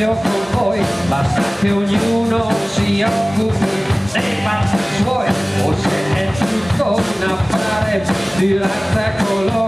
scambio con voi, basta che ognuno si occupi dei fatti suoi, o se è tutto un affare di razza colore.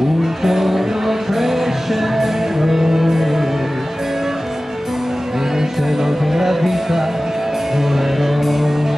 Dice lo que la vida duero.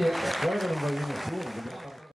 Gracias.